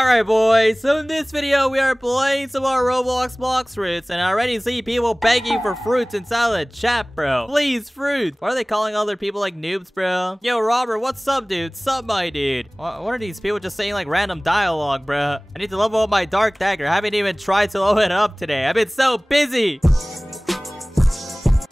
Alright boys, so in this video we are playing some more Roblox Blox Fruits and I already see people begging for fruits inside the chat bro. Please fruit. Why are they calling other people like noobs bro? Yo Robert, what's up dude? Sup my dude? What are these people just saying like random dialogue bro? I need to level up my dark dagger. I haven't even tried to level it up today. I've been so busy.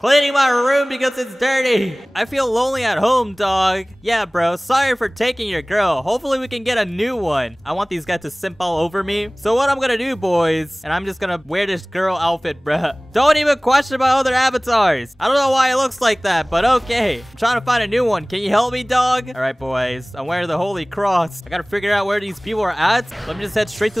Cleaning my room because it's dirty. I feel lonely at home, dog. Yeah, bro. Sorry for taking your girl. Hopefully we can get a new one. I want these guys to simp all over me. So what I'm gonna do, boys, and I'm just gonna wear this girl outfit, bruh. Don't even question my other avatars. I don't know why it looks like that, but okay. I'm trying to find a new one. Can you help me, dog? All right, boys. I'm wearing the holy cross. I gotta figure out where these people are at. Let me just head straight to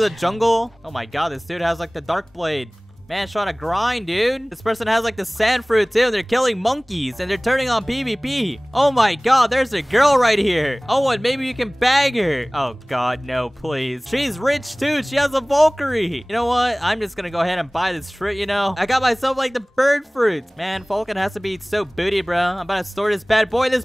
the jungle. Oh my god, this dude has like the dark blade. Man, trying to grind, dude. This person has like the sand fruit too. They're killing monkeys and they're turning on PvP. Oh my god, there's a girl right here. Oh, and maybe you can bag her. Oh god, no, please. She's rich too. She has a Valkyrie. You know what? I'm just gonna go ahead and buy this fruit, you know? I got myself like the bird fruit. Man, Falcon has to be so booty, bro. I'm about to store this bad boy. This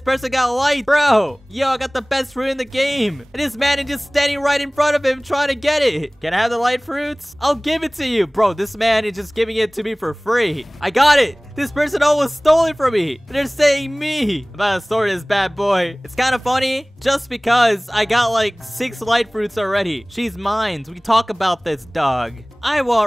person got light, bro. Yo, I got the best fruit in the game. And this man is just standing right in front of him trying to get it. Can I have the light fruits? I'll give it to you. Bro, this man is just giving it to me for free. I got it. This person almost stole it from me. They're saying me. I'm about to store this bad boy. It's kind of funny just because I got like six light fruits already. She's mine. We talk about this dog. I want.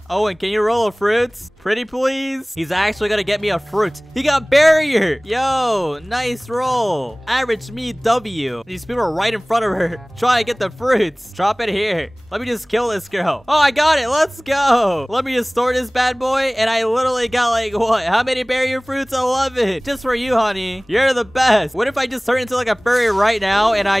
Oh, and can you roll a fruits? Pretty please? He's actually gonna get me a fruit. He got barrier. Yo, nice roll. Average me W. These people are right in front of her. Try to get the fruits. Drop it here. Let me just kill this girl. Oh, I got it. Let's go. Let me just store this bad boy. And I literally got like, what? How many barrier fruits? 11. Just for you, honey. You're the best. What if I just turn into like a furry right now and I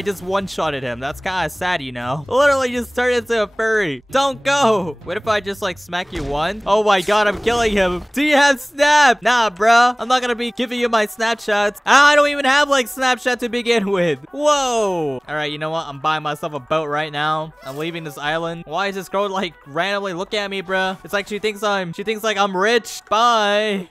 just one-shotted him? That's kind of sad, you know? Literally just turned into a furry. Don't go. What if I just like smack you once? Oh my god, I'm killing him. Do you have Snap? Nah, bruh. I'm not gonna be giving you my Snapshots. Ah, I don't even have like snapshot to begin with. Whoa. All right, you know what? I'm buying myself a boat right now. I'm leaving this island. Why is this girl like randomly looking at me, bruh? It's like she thinks I'm, she thinks like I'm rich. Bye.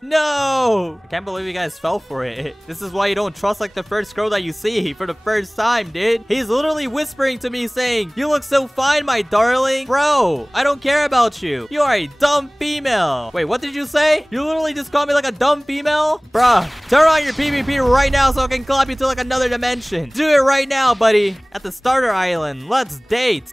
No. I can't believe you guys fell for it. This is why you don't trust like the first girl that you see for the first time, dude. He's literally whispering to me saying, you look so fine, my darling. Bro, I don't care about you. You are a dumb female. Wait, what did you say? You literally just called me like a dumb female? Bruh, turn on your PvP right now so I can clap you to like another dimension. Do it right now, buddy. At the starter island. Let's date.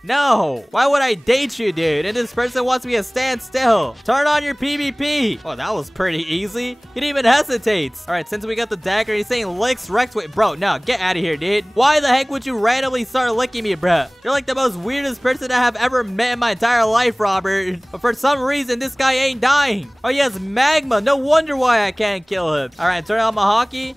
No. Why would I date you, dude? And this person wants me to stand still. Turn on your PvP. Oh, that was pretty easy. He didn't even hesitate. All right, since we got the dagger, he's saying licks Rex. Wait, bro, no, get out of here, dude. Why the heck would you randomly start licking me, bro? You're like the most weirdest person I have ever met in my entire life, Robert. But for some reason, this guy ain't dying. Oh, he has magma. No wonder why I can't kill him. All right, turn on my Haki.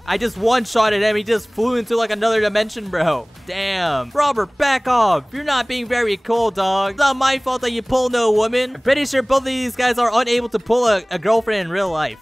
I just one-shotted him. He just flew into like another dimension, bro. Damn. Robert, back off. You're not being very cool, dog. It's not my fault that you pull no woman. I'm pretty sure both of these guys are unable to pull a, a girlfriend in real life.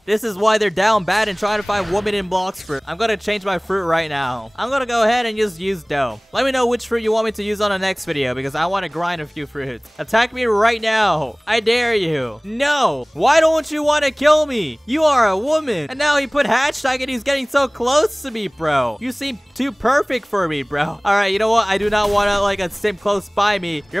This is why they're down bad and trying to find woman in Blox Fruit. I'm gonna change my fruit right now. I'm gonna go ahead and just use dough. Let me know which fruit you want me to use on the next video because I want to grind a few fruits. Attack me right now. I dare you. No. Why don't you want to kill me? You are a woman. And now he put hashtag and he's getting so close to me, bro. You seem too perfect for me, bro. All right, you know what? I do not want to like uh, a simp close by me. You're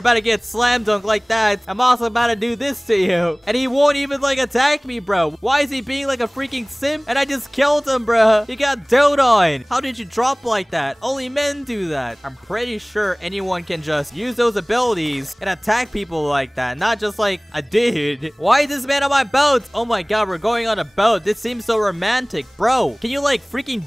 about to get slam dunk like that. I'm also about to do this to you. And he won't even like attack me, bro. Why is he being like a freaking simp? And I just killed him, bro. He got dote on. How did you drop like that? Only men do that. I'm pretty sure anyone can just use those abilities and attack people like that. Not just like a dude. Why is this man on my boat? Oh my god, we're going on a boat. This seems so romantic. Bro, can you like freaking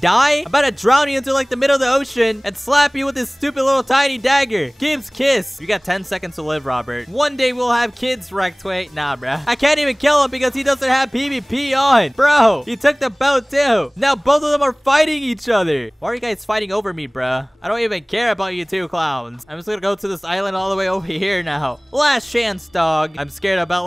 die? I'm about to drown you into like the middle of the ocean and slap you with his stupid little tiny dagger. Gibbs kiss. You got 10 seconds to live, Robert. One day we'll have kids, Rektway. Nah, bruh. I can't even kill him because he doesn't have PvP on. Bro, he took the boat too. Now both of them are fighting each other. Why are you guys fighting over me, bruh? I don't even care about you two clowns. I'm just gonna go to this island all the way over here now. Last chance, dog. I'm scared about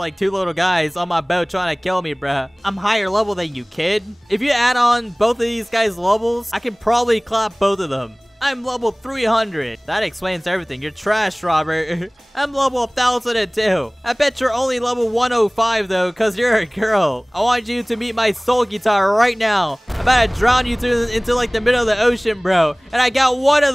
like two little guys on my boat trying to kill me, bruh. I'm higher level than you, kid. If you add on both of these guys' levels, I can probably clap both of them. I'm level 300. That explains everything. You're trash, Robert. I'm level 1002. I bet you're only level 105 though, because you're a girl. I want you to meet my soul guitar right now. I'm about to drown you through into like the middle of the ocean, bro. And I got one of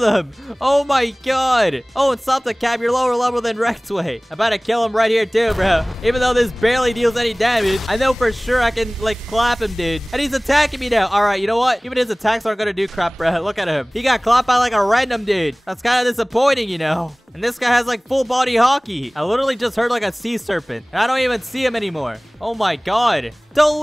them. Oh my god. Oh, and stop the cap. You're lower level than Rektway. I'm about to kill him right here too, bro. Even though this barely deals any damage, I know for sure I can like clap him, dude. And he's attacking me now. All right, you know what? Even his attacks aren't gonna do crap, bro. Look at him. He got clapped by like a random dude. That's kind of disappointing, you know. And this guy has like full body Haki. I literally just heard like a sea serpent. And I don't even see him anymore. Oh my god. Don't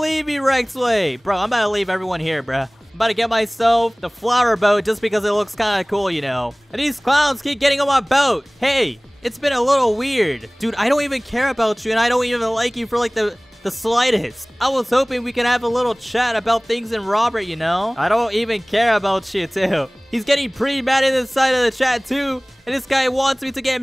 leave me, Rektway. Bro, I'm about to leave everyone here, bro. I'm about to get myself the flower boat just because it looks kind of cool, you know. And these clowns keep getting on my boat. Hey, it's been a little weird. Dude, I don't even care about you and I don't even like you for like the the slightest. I was hoping we could have a little chat about things in Robert, you know? I don't even care about you, too. He's getting pretty mad in the side of the chat, too. And this guy wants me to get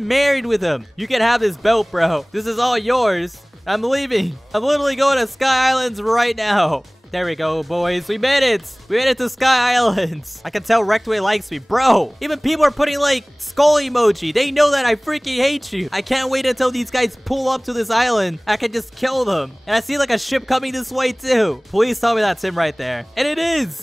married with him. You can have this belt, bro. This is all yours. I'm leaving. I'm literally going to Sky Islands right now. There we go, boys. We made it. We made it to Sky Islands. I can tell Rektway likes me. Bro, even people are putting like skull emoji. They know that I freaking hate you. I can't wait until these guys pull up to this island. I can just kill them. And I see like a ship coming this way too. Please tell me that's him right there. And it is.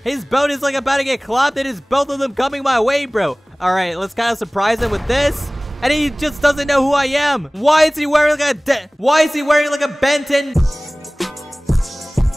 His boat is like about to get clapped. It is both of them coming my way, bro. All right, let's kind of surprise him with this and he just doesn't know who I am. Why is he wearing like a Why is he wearing like a Ben 10?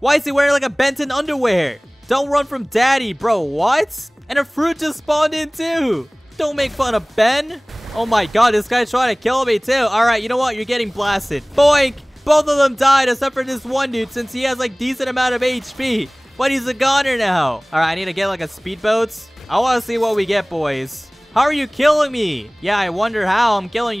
Why is he wearing like a Ben 10 underwear? Don't run from daddy, bro. What? And a fruit just spawned in too. Don't make fun of Ben. Oh my god, this guy's trying to kill me too. All right, you know what? You're getting blasted. Boink. Both of them died except for this one dude since he has like decent amount of HP. But he's a goner now. All right, I need to get like a speedboat. I want to see what we get, boys. How are you killing me? Yeah, I wonder how I'm killing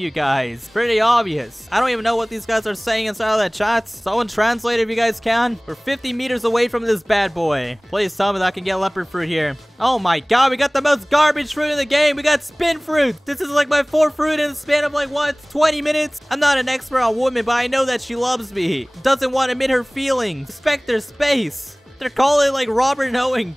you guys. Pretty obvious. I don't even know what these guys are saying inside of that chat. Someone translate if you guys can. We're 50 meters away from this bad boy. Please tell me that I can get leopard fruit here. Oh my god, we got the most garbage fruit in the game. We got spin fruit. This is like my fourth fruit in the span of like, what, 20 minutes? I'm not an expert on women, but I know that she loves me. Doesn't want to admit her feelings. Respect their space. They're calling like Robert Owen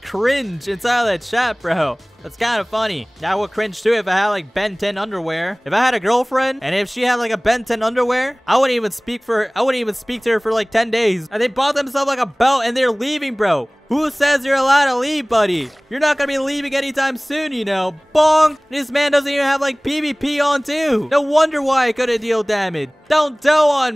cringe inside of that chat, bro. That's kind of funny. I would cringe too if I had like Ben 10 underwear. If I had a girlfriend and if she had like a Ben 10 underwear, I wouldn't even speak for I wouldn't even speak to her for like 10 days. And they bought themselves like a belt and they're leaving, bro. Who says you're allowed to leave, buddy? You're not gonna be leaving anytime soon, you know. Bong! This man doesn't even have like PvP on too. No wonder why I couldn't deal damage. Don't dough on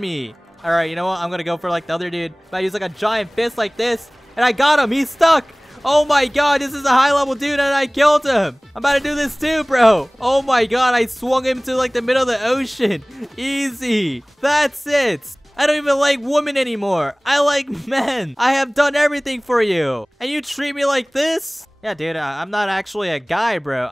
me. All right, you know what? I'm gonna go for like the other dude. If I use like a giant fist like this, and I got him. He's stuck. Oh my god, this is a high level dude and I killed him. I'm about to do this too, bro. Oh my god, I swung him to like the middle of the ocean. Easy. That's it. I don't even like women anymore. I like men. I have done everything for you. And you treat me like this? Yeah, dude, I'm not actually a guy, bro.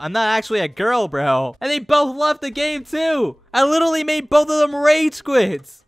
I'm not actually a girl, bro. And they both left the game too. I literally made both of them rage quits.